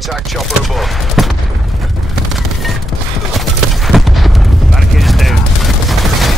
attack chopper above. Barricade is down.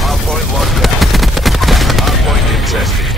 Hardpoint locked down. Hardpoint contested.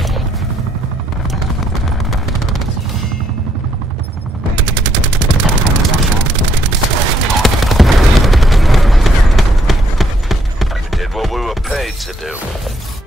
We did what we were paid to do.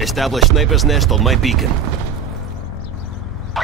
Establish sniper's nest on my beacon.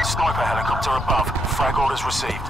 Sniper helicopter above. Frag orders received.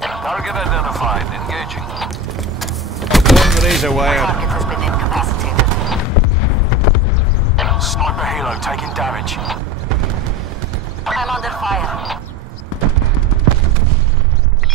Target identified. Engaging. One razor wire. Target has been incapacitated. Sniper helo taking damage. I'm under fire.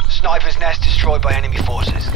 Sniper's nest destroyed by enemy forces.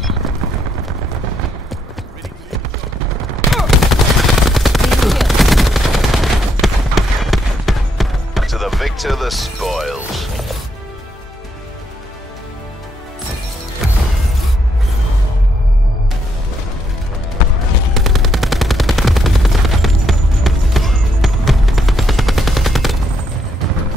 To the spoils.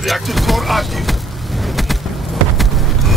Reactor core active.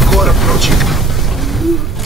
Core approaching.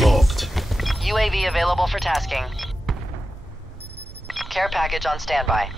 Finally. UAV available for tasking. Care package on standby.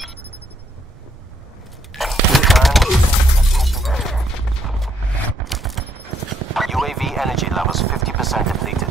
UAV energy levels 50% depleted.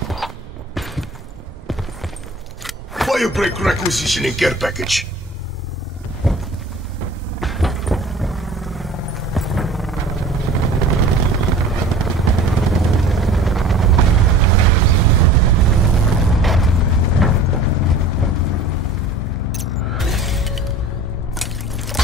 Firebreak requisitioning care package.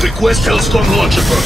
Request Hellstorm launcher burn.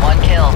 One kill.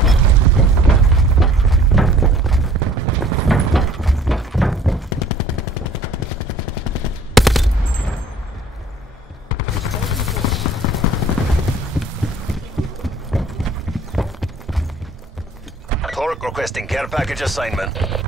Torque requesting care package assignment.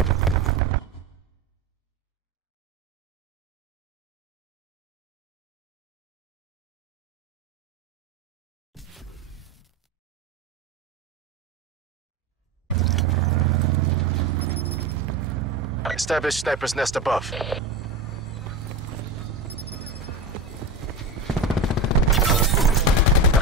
Establish sniper's nest above.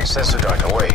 Sensor joint away.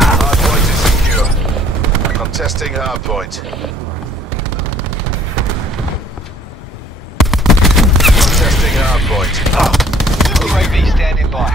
Hardpoint is secure. Contesting hardpoint. Contesting hardpoint. UAV standing by.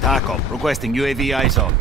TACOM, requesting UAV eyes on.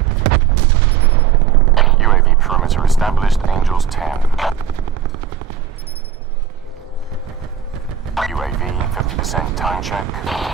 UAV perimeter established. Angels 10. UAV 50% time check.